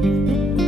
Música